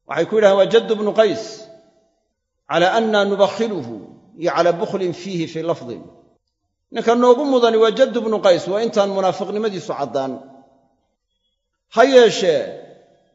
Waxay ku yidhahdeen waa jaddu bnu qays cala anna nubakhiluhu iyo calaa bukhlin fiihi fii lafdin. Ninka noogu mudani waa jaddu bnu qays waa intaan munaafiqnimadiisu caddaan. Ha yeeshee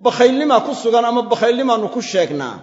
bakhaylnimaa ku sugan ama bakhaylnimaannu ku sheegnaa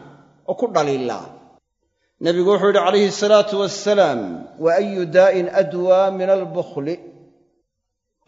oo ku dhaliilaa nebigu wuxuu yidhi calayhi salaatu wasalaam wa ayu daa'in adwaa min albukhli.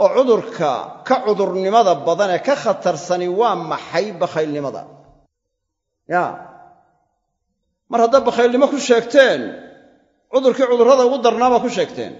Oo cudurka ka cudurnimada badan ee ka khatarsani waa maxay bakhaylnimada? Ya. Mar haddaa bakhaylnimo ku sheegteen cudurkii cudurrada ugu darnaabaa ku sheegteen.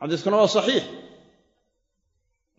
Xadiiskuna waa saxiix.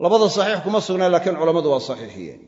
Labada saxiix kuma sugnaan laakiin culammadu waa saxiixiyeen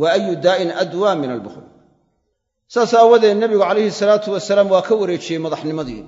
wa ayu daa'in adwaa min albukhl saas aawadeed nebigu calayhi salaatu wasalaam waa ka wareejiyey madaxnimadii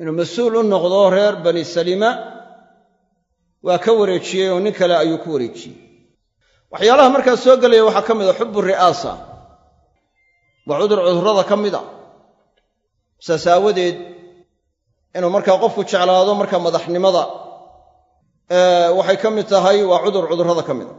inuu mas'uul u noqdo reer bani salima waa ka wareejiyey oo nin kale ayuu ku wareejiyey. Waxyaalaha markaa soo gelaya waxaa ka mid a xubu ri'aasa. Waa cudur cudurrada ka mid a. Saas aawadeed inuu markaa qofku jeclaado markaa madaxnimada waxay ka mid tahay waa cudur cudurrada ka mida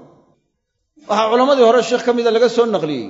waxaa culammadii hore sheekh ka mida laga soo naqliyey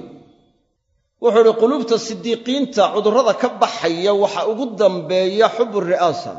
wuxuu idhi quluubta sidiiqiinta cudurrada ka baxaya waxa ugu dambeeya xubu ri'aasa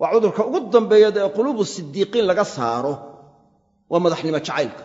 waa cudurka ugu dambeeya ee quluubu sidiiqiin laga saaro. Waa madaxnimo jacaylka.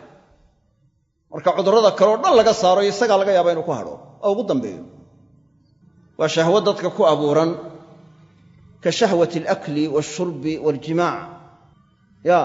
Marka cudurrada kaleo dhan laga saaro isagaa laga yaaba inuu ku hadho. Oo ugu dambeeyo. Waa shahwo dadka ku abuuran. Ka shahwati alakli waalshurbi waaljimaac ya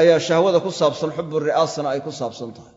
ayaa shahwada ku saabsan xubu ri'aasana ay ku saabsan tahay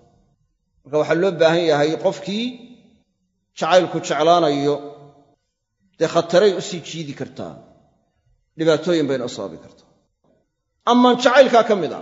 marka waxaa loo baahan yahay qofkii jacaylku jeclaanayo dee khataray u sii jiidi kartaa dhibaatooyin bayna u sababi kartaa ammaan jacaylkaa ka mid a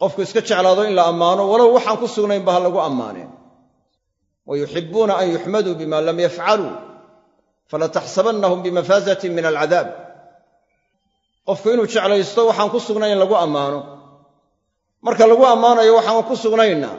qofku iska jeclaado in la ammaano walow waxaan ku sugnaynba ha lagu ammaaneen. Wa yuxibbuuna an yuxmaduu bima lam yafcaluu falataxsabannahum bimafaazatin min alcadaab. Qofku inuu jeclaysto waxaan ku sugnayn lagu ammaano. Marka lagu ammaanayo waxaan ku sugnayna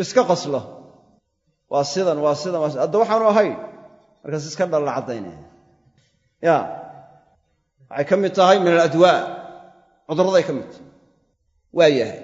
iska qaslo waa sidan waa sidan waa hadda waxaanu ahayn markaas iska dhalla caddaynaya. Ya. Waxay ka mid tahay min aladwaa cudurraday ka mid tahay. Waa yahay.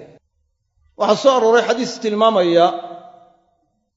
Waxaa soo arooray xadiis tilmaamaya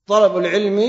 طalab alcilmi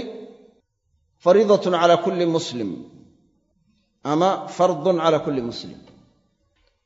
fariidatun cala kulli muslim ama fardun cala kulli muslim.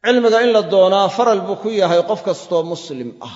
Cilmiga in la doonaa faral buu ku yahay qof kastoo muslim ah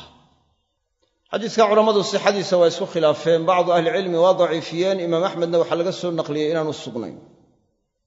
xadiiska culammadu sixadiisa waa isku khilaafeen bacdu ahlicilmi waa daciifiyeen imaam axmedna waxaa laga soo naqliyey inaanu sugnayn.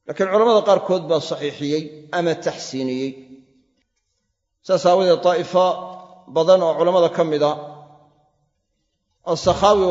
Laakiin culamada qaarkood baa saxiixiyey ama taxsiiniyey. Saas aawadeed daa'ifa badan oo culammada ka mida oo sakhaawi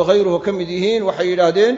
ka mid yihiin waxay yidhaahdeen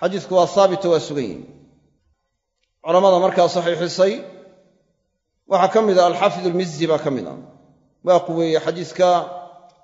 xadiisku waa haabito waa sugan yihiin culammada markaa saxiixisay waxaa ka mida alxaafid almizzi baa ka mid a waa quweeye xadiiska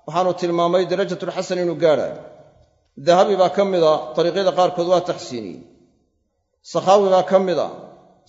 waxaanu tilmaamay darajatulxasan inuu gaadhaayo dahabi baa ka mida dariiqyada qaarkood waa taxsiiniyey sakhaawi baa ka mida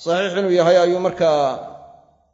saxiix inuu yahay ayuu markaa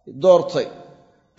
doortay.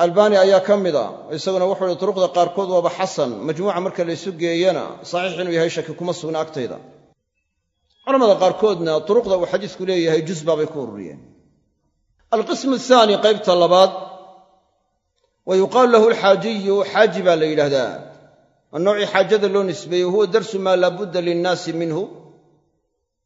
Albaani ayaa ka mida isaguna wuxuu ihi turuqda qaarkood waaba xasan majmuuca marka laysu geeyana saxiix inuu yahay shaki kuma sugna agtayda. Culamada qaarkoodna turuqda uu xadiisku leeyahay jusbaabay ku ururiyeen. Alqismu ahaani qaybta labaad wa yuqaalu lahu alxaajiyu xaaji baa la yidhaahdaa waa noocii xaajada loo nisbeeyey wahuwa darsu maa laabudda linnaasi minhu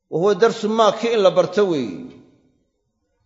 wa huwa darsu maa kii in la barto weeye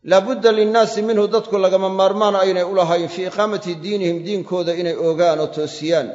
laabudda linnaasi minhu dadku lagama maarmaan aynay u lahayn fii iqaamati diinihim diinkooda inay oogaan oo toosiyaan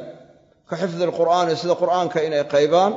ka xifdi alqur'aani sida qur'aanka inay qaybaan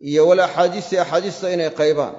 iyo wal axaadiisi axaadiista inay qaybaan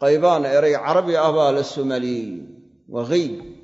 qaybaan erey carabi ah la hayb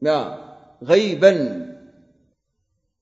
ya hayban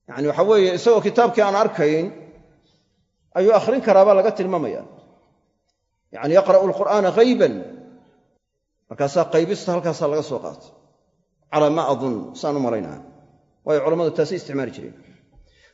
yacni waxa weeye isagoo kitaabkii aan arkayn ayuu akhrin karaabaa laga tilmaamaya. Yacni yaqra'u alqur'aana hayban markaasaa qaybista halkaasaa laga soo qaatay calaa maa adun saan u malaynaa waayo culammadu taasay isticmaali jireen.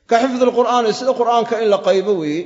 Ka xifdi alqur'aani sida qur'aanka in la qaybo weeye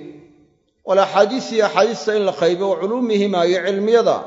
walaxaadiis iyo axaadiista in la qaybo wa culuumihima iyo cilmiyada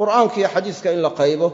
qur'aanka iyo xadiiska in la qaybo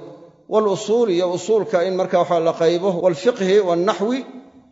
walusuul iyo usuulka in marka waxa la qaybo waalfiqhi waalnaxwi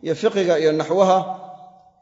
iyo fiqiga iyo naxwaha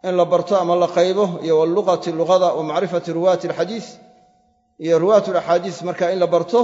in la barto ama la qaybo iyo wallugati luqada wa macrifati ruwaati alxadiis iyo ruwaat alaxaadiis marka in la barto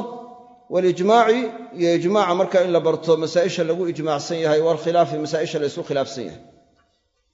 walijmaaci iyo ijmaaca marka in la barto masaa'isha lagu ijmaacsan yahay waalkhilaafi masaa'isha la isku khilaafsan yahay.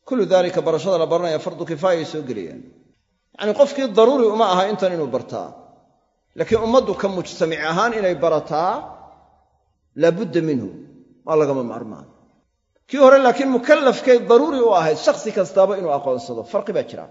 Kullu dalika barashada la baranaya fardu kifaaya ay soo gelayaan yacnii qofkii daruuri uma aha intan inuu bartaa laakiin ummaddu ka mujtamic ahaan inay barataa laabudda minhu. Waa lagama maarmaan. Kii hore laakiin mukallafkay daruuri u ahayd shakhsi kastaaba inuu aqoonsado. Farqi baa jira.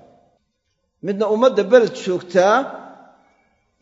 Midna ummadda beled joogtaa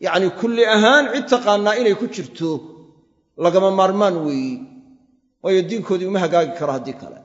yacni kulli ahaan cid taqaannaa inay ku jirto lagama maarmaan weeyi. Waayo diinkoodii uma hagaagi karo haddii kale.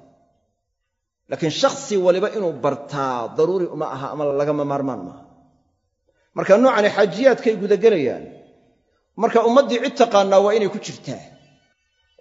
Laakiin shakhsi waliba inuu bartaa daruuri uma aha ama lagama maarmaan maaha. Marka noocani xaajiyaadkay gudagelayaan marka ummaddii cid taqaannaa waa inay ku jirtaa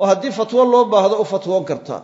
oo haddii fatwo loo baahdo u fatwoon karta.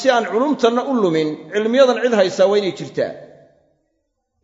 Si aan culumtanna u lumin cilmiyadan cid haysaa waa inay jirtaa.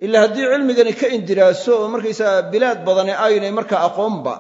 Ilaa haddii cilmigani ka indiraaso oo markaysaga bilaad badani aynay markaa aqoonba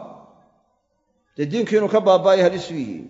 dee diinkii inuu ka baaba'ay halisu yihiin.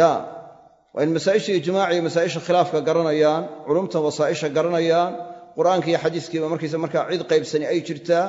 Ya waa in masaa'isha ijmaaci iyo masaa'isha khilaafka garanayaan culumtan wasaa'isha garanayaan qur'aanka iyo xadiiskiiba markaysa markaa cid qaybsani ay jirtaa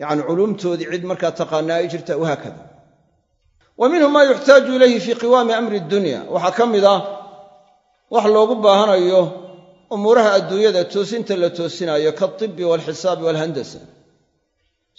yacni culumtoodii cid markaa taqaanaa ay jirtaa wahaakada wa minhu maa yuxtaaju ilayhi fii qiwaami amri dunya. Waxaa ka mid ah wax loogu baahanayo umuuraha adduunyada toosinta la toosinaayo kaatibi waalxisaabi waalhandasa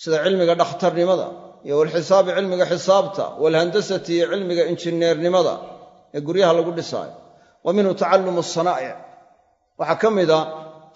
sida cilmiga dhakhtarnimada iyo walxisaabi cilmiga xisaabta waalhandasati iyo cilmiga injineernimada ee guryaha lagu dhisaayo. Wa minhu tacallumu asanaa'ic waxaa ka mid a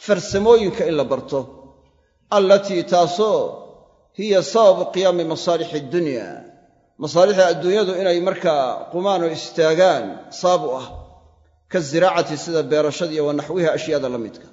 farsamooyinka in la barto allatii taasoo hiya sababu qiyaami masaalixi addunya masaalixda adduunyadu inay markaa qumaan oo istaagaan sabab u ah kaziraacati sida beerashada iyo wa naxwiha ashyaada la midka.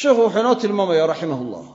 Sheikhu wuxuu inoo tilmaamaya raximah ullah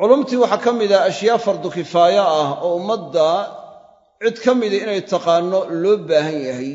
culumtii waxaa ka mid ah ashyaa fardu kifaaya ah oo ummadda cid ka mida inay taqaanno loo baahan yahay.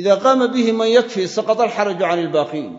Idaa qaama bihi man yakfii saqada alxaraju cani ilbaaqiin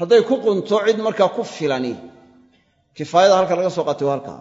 hadday ku qunto cid markaa ku filani. Kifaayada halka laga soo qaatay waa halkaa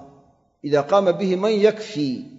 idaa qaama bihi man yakfii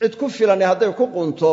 cid ku filani hadday ku qunto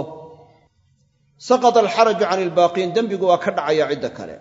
saqada alxaraju cani ilbaaqiin dembigu waa ka dhacaya cidda kale.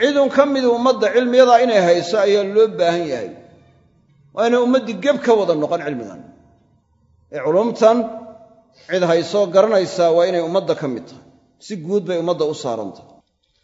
Cidun ka midi ummadda cilmiyadaa inay hayso ayaa loo baahan yahay. Waa inay ummaddii geb ka wada noqon cilmigan. Ee culumtan cid haysoo garanaysaa waa inay ummadda ka mid tahay. Si guud bay ummadda u saarantahay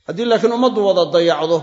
haddii laakiin ummaddu wada dayacdo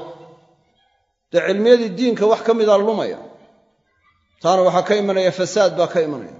dee cilmiyadii diinka wax ka midaa lumaya. Taana waxaa ka imanaya fasaad baa ka imanaya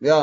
ya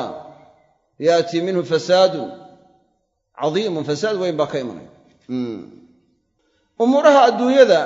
yaatii minhu fasaadun cadiimun fasaad weyn baa ka imanaya. Umuuraha adduunyada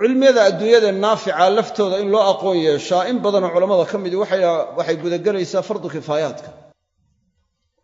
cilmiyada adduunyada naafica laftooda in loo aqoon yeeshaa in badanoo culammada ka midi waxay gudagelaysaa fardu kifaayaadka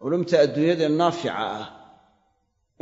culumta adduunyada naafica ah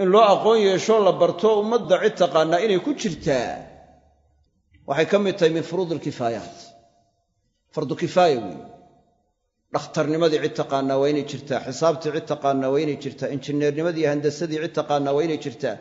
in loo aqoon yeesho la barto ummadda cid taqaanaa inay ku jirtaa waxay ka mid tahay min furuud alkifaayaat fardu kifaaya weeye dhakhtarnimadii cid taqaanaa waa inay jirtaa xisaabtii cid taqaanaa waa inay jirtaa injineernimadii handasadii cid taqaanaa waa inay jirtaa.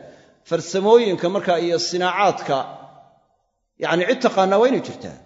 Farsamooyinka markaa iyo sinaacaadka yacni cid taqaanaa waa inay jirtaa.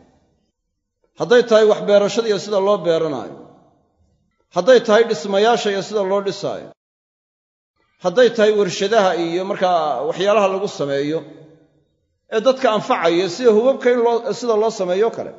Hadday tahay waxbeerashada iyo sida loo beeranaayo. Hadday tahay dhismayaasha iyo sida loo dhisaayo. Hadday tahay warshadaha iyo markaa waxyaalaha lagu sameeyo ee dadka anfacaya sida hubabka in sida loo sameeyo kale.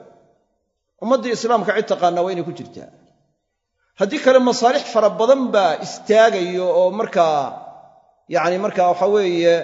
Ummaddii islaamka cid taqaanaa waa inay ku jirtaa haddii kale masaalix fara badan baa istaagayo oo markaa yacni markaa waxa weeye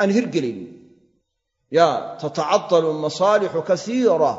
aan hirgelin. Ya tatacadalu masaalixu kasiira.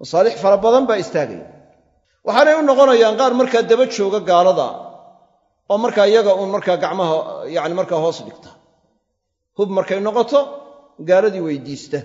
Masaalix fara badan baa istaagaya waxaanay u noqonayaan qaar markaa daba jooga gaalada oo markaa iyaga uun markaa gacmaha yani markaa hoos dhigta. Hub markay noqoto gaaladii weydiista.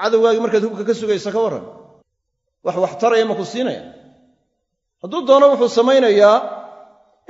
Cadowgaagii markaad hubka ka sugaysa ka warran. Wax waxtaraya ma ku siinaya hadduu doono wuxuu samaynayaa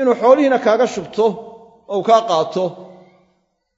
inuu xoolihiina kaaga shubto oo kaa qaato.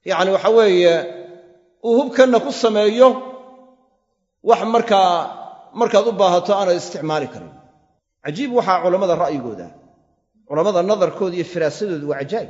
Yacni waxa weeye uu hubkanna ku sameeyo wax markaa markaad u baahato aanad isticmaali karin. Cajiib waxaa culammada ra'yigooda. Culammada nadarkooda iyo firaasadooda waa cajaa'ib.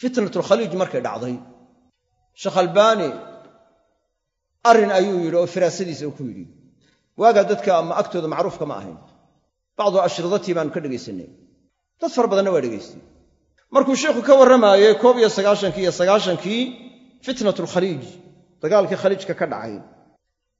Fitnatulkhaliij markay dhacday. Sheekh albaani arrin ayuu yidhi oo firaasadiisa uu ku yidhi. Waagaa dadka ama agtooda macruufka ma ahayn bacdu ashridatii baanu ka dhegaysanay dad fara badanna waa dhegaystay markuu sheikhu ka warramaayey koob iyo sagaashankii iyo sagaashankii fitnatulkhaliij dagaalkii khaliijka ka dhacay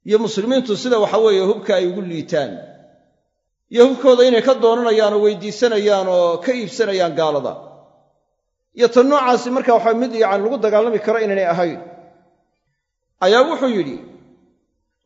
iyo muslimiintu sida waxa weeye hubka ay ugu liitaan iyo hubkooda inay ka doonanayaan oo weydiisanayaan oo ka iibsanayaan gaalada iyo tan noocaasi marka waxa mid yacani lagu dagaalami karo inaynay ahayn ayaa wuxuu yidhi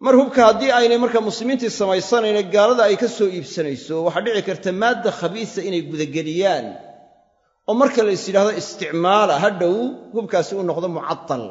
mar hubka haddii aynay marka muslimiintii samaysanayn gaalada ay ka soo iibsanayso waxaa dhici karta maadda khabiisa inay gudageliyaan. Oo marka la is yidhahdo isticmaala ha dhow hubkaasi uu noqdo mucatal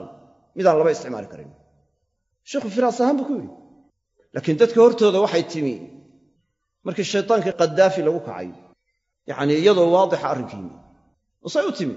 midaan laba isticmaali karin. Sheikhu firaas ahaan buu ku yidhi. Laakiin dadka hortooda waxay timi markii shaytaankii kadaafi lagu kacay yacnii iyadoo waadixa arrinkiimi wasay u timi.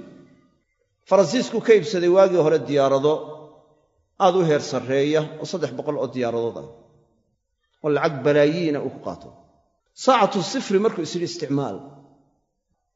Faransiisku ka iibsaday waagii hore diyaarado aad u heer sarreeya oo saddex boqol oo diyaaradood ah. Oo lacag balaayiina uu ku qaato. Saacatu sifri markuu is yidhi isticmaal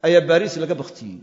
ayaa baariis laga bakhtiyey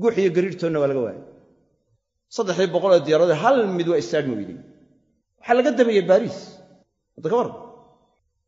guux iyo gariirtoonna waa laga waayay. Boqol oo diyaaradood hal mid waa istaagmi weydey waxaa laga dameeyey baariis hadda ka warran.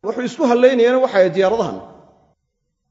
Wuxuu isku hallaynayaana waxay diyaaradahan.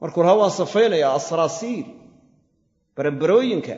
Markuu lahaa waan safaynayaa asraasiir baranbarooyinka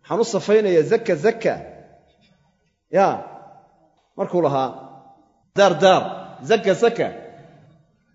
waxaan u safaynayaa zaka zaka ya markuu lahaa daar daar zaka zaka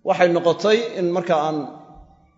waxay noqotay in markaa aan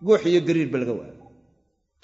guux iyo gariirba laga waayo.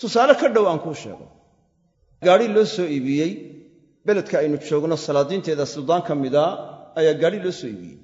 Tusaale ka dhow aan kuu sheego. Gaadhi loo soo iibiyey beledka aynu joogno salaadiinteeda suldaan ka mida ayaa gaadhi loo soo iibiyey.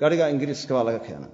Gaadhigaa ingiriiska baa laga keenay.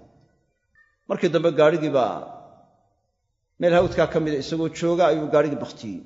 Markii dambe gaadhigii baa meel hawdkaa ka mida isagoo jooga ayuu gaadhigii bakhtiyey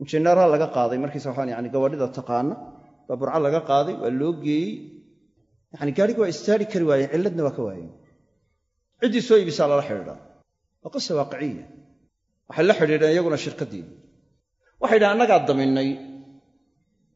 injineeraha laga qaaday markiisa waxaan yani gawadhida taqaana baa burco laga qaaday waa loo geeyey. Yani gaadhigii waa istaari kari waayeen cilladna waa ka waayeen ciddii soo iibisaa lala xidhiidhaa. Waa qisa waaqiciya waxay la xidhiidheen iyaguna shirkaddii waxay yidhahen annagaa daminnay.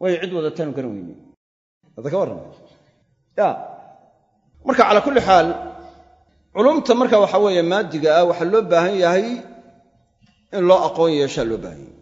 Way cid wadataanu garan weynay hadda ka warrama ya marka calaa kulli xaal culumta marka waxa weeye maadiga ah waxaa loo baahan yahay in loo aqoon yeeshaa loo baahan yahay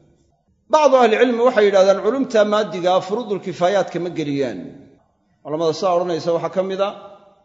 bacdu ahlicilmi waxay yidhahdaan culumta maadigaa furuudulkifaayaadka ma geliyaan. Culamada sidaa odhanaysa waxaa ka mida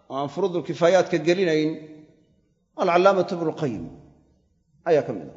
oo aan furuudulkifaayaadka gelinayn alcallaamatu ibnuulqayim ayaa ka mid a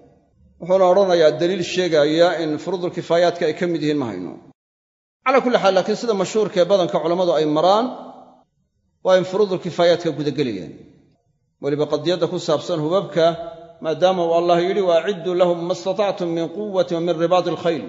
wuxuuna odhanayaa daliil sheegaya in furuudulkifaayaadka ay ka mid yihiin ma hayno. Calaa kulli xaal laakiin sida mashhuurka ee badanka culammadu ay maraan waa in furuudulkifaayaadka gudagelayaan. Weliba qadiyadda ku saabsan hubabka maadaama uu allah yidhi wa acidduu lahum ma istatactum min quwati wa min ribaadi alkhayl.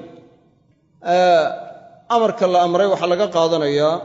Amarka la amray waxaa laga qaadanayaa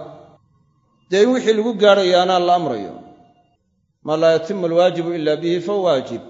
dee in wixii lagu gaadhayaana la amrayo. Maa laa yatimu alwaajibu ila bihi fahuwa waajib.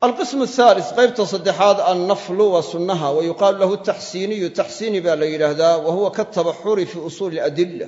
Alqismu ahaalis qaybta saddexaad annaflu waa sunnaha wa yuqaalu lahu taxsiiniyu taxsiini baa la yidhaahdaa wa huwa katabaxuri fii usuuli adilla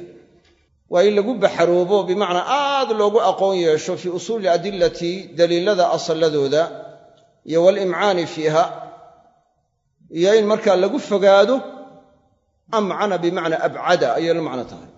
waa in lagu baxaroobo bimacnaa aad loogu aqoon yeesho fii usuuli adillati daliilada asalladooda iyo walimcaani fiiha iyo in markaa lagu fogaado amcana bimacnaa abcada ayay la macno tahay.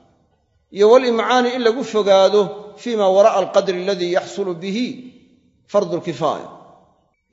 Iyo walimcaani in lagu fogaado fii ma wara'a alqadri aladii yaxsulu bihi fardu lkifaaya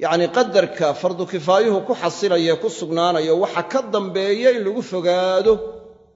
yacnii qadarka fardu kifaayuhu ku xasilaye ku sugnaanayo waxa ka dambeeya in lagu fogaado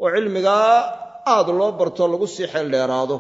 oo cilmigaa aad loo barto lagu sii xeel dheeraado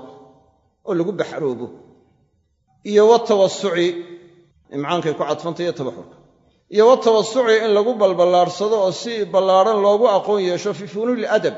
oo lagu baxroobo. Iyo watawasuci imcaankay ku cadfantay iyo tabaxurka iyo watawasuci in lagu balballaarsado oo si ballaadhan loogu aqoon yeesho fii funuuni adab.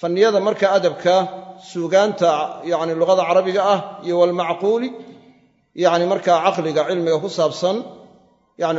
Fanniyada marka adabka suugaanta yacni luqada carabiga ah iyo walmacquuli yacni markaa caqliga cilmiga ku saabsan yacni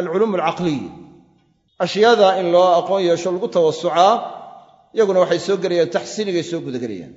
alculuum alcaqliya ashyaada in loo aqoon yeesho lagu tawasucaa iyaguna waxay soo gelayaan taxsiinigay soo gudagelayaan.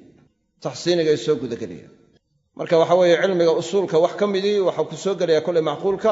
Taxsiinigay soo gudagelayaan. Marka waxa weeye cilmiga usuulka wax ka midii waxaa ku soo gelaya kolley macquulka.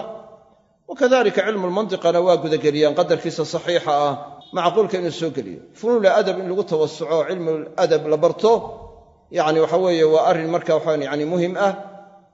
Wa kadalika cilmu lmantiqana waa gudageliyaan qadarkiisa saxiixa ah macquulka inuu soo geliyo. Funuula adab in lagu tawasuco cilmu adab la barto yacni waxa weeye waa arrin marka waxaan yani muhiim ah.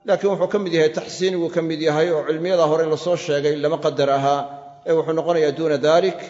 Laakiin wuxuu ka mid yahay taxsiiniguu ka mid yahay oo cilmiyada hore la soo sheegay lama qadar ahaa ee wuxuu noqonayaa duuna dalik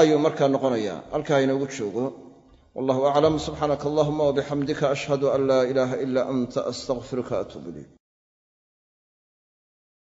ayuu markaa noqonayaa. Halkaa inoogu joogo. Wallahu aclam subxaanaka allahuma wabixamdika ashhadu an laa ilaaha ila anta astaqfiruka atuub ilayk